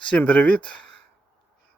Всім привіт!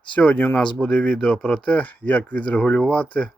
Сьогодні у нас буде відео про те, як відрегулювати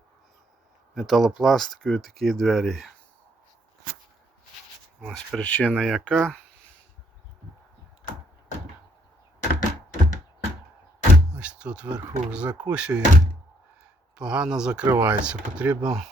металопластикові такі двері. Ось причина яка. Ось тут вверху закусює, погано закривається. Потрібно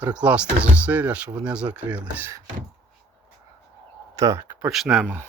прикласти зусилля, щоб вони закрилися. Так, почнемо.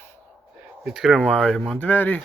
Відкриваємо двері.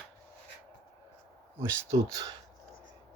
Ось тут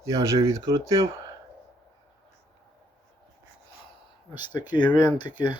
я вже відкрутив. Ось такі гвинтики.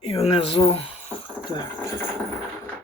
І внизу так.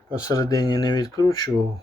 Посередині не відкручував.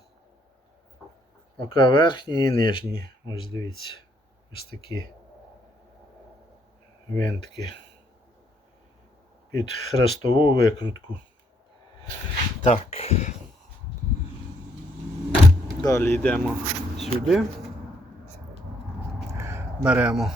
Поки верхні і нижні. Ось дивіться. Ось такі гвинтики. Під хрестову викрутку. Так. Далі йдемо сюди. Беремо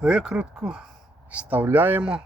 викрутку, вставляємо.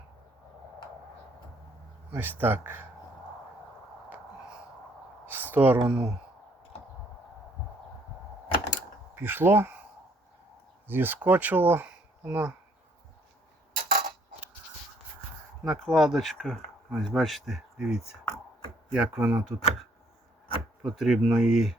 Ось так. В сторону пішло, зіскочило вона накладочка. Ось бачите, дивіться, як вона тут потрібно її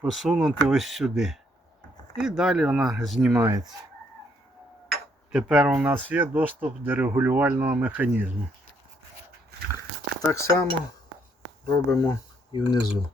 посунути ось сюди. І далі вона знімається. Тепер у нас є доступ до регулювального механізму. Так само робимо і внизу.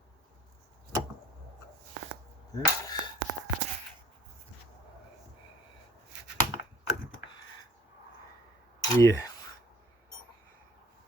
Є.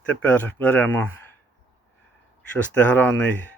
Тепер беремо шестигранний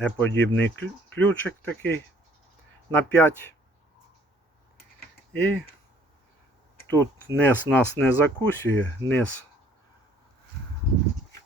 Е-подібний ключик такий на 5. І тут низ нас не закусює, низ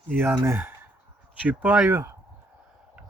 я не чіпаю,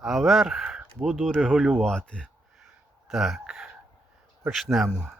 а верх буду регулювати. Так, почнемо.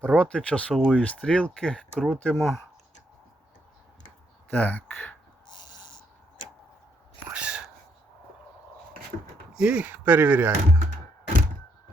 Проти часової стрілки крутимо. Так. І перевіряємо.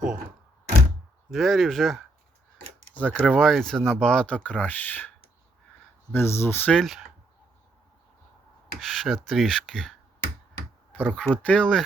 О, двері вже закриваються набагато краще. Без зусиль. Ще трішки прокрутили.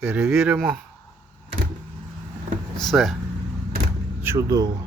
Перевіримо. Все. Чудово.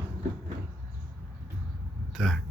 Так.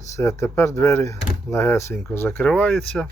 Все, тепер двері легесенько закриваються.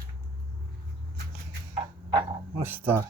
Ось так.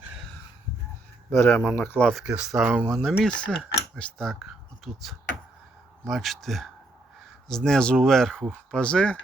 Беремо накладки, ставимо на місце. Ось так. Отут, бачите, знизу вверху пази.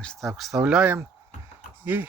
Ось так вставляємо і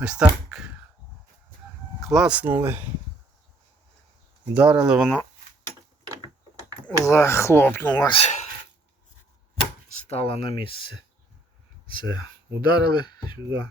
ось так клацнули. Вдарили, воно захлопнулось. Стало на місце. Все, ударили сюди,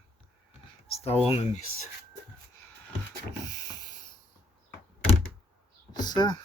стало на місце. Все.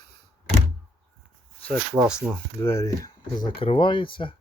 Все класно, двері закриваються.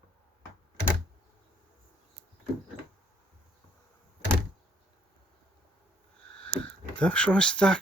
Так що ось так.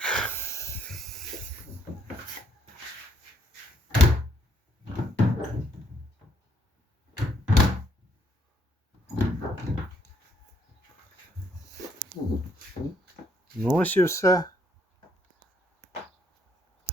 Ну ось і все.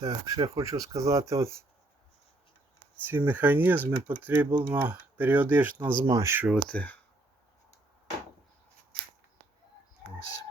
Так, ще хочу сказати, от ці механізми потрібно періодично змащувати. Ось.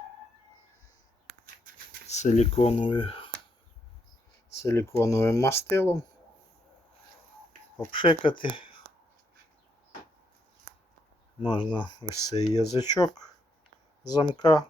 Силіконовою, силіконовим мастилом. Попшикати. Можна ось цей язичок замка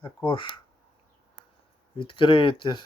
також відкриєте,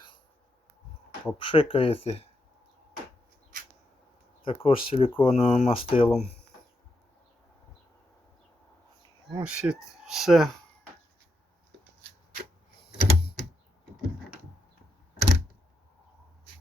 обшикаєте також силіконовим мастилом. Ось і все.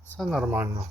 Все нормально.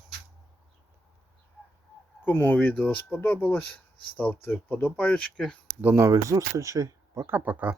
Кому відео сподобалось, ставте вподобайки. До нових зустрічей. Пока-пока.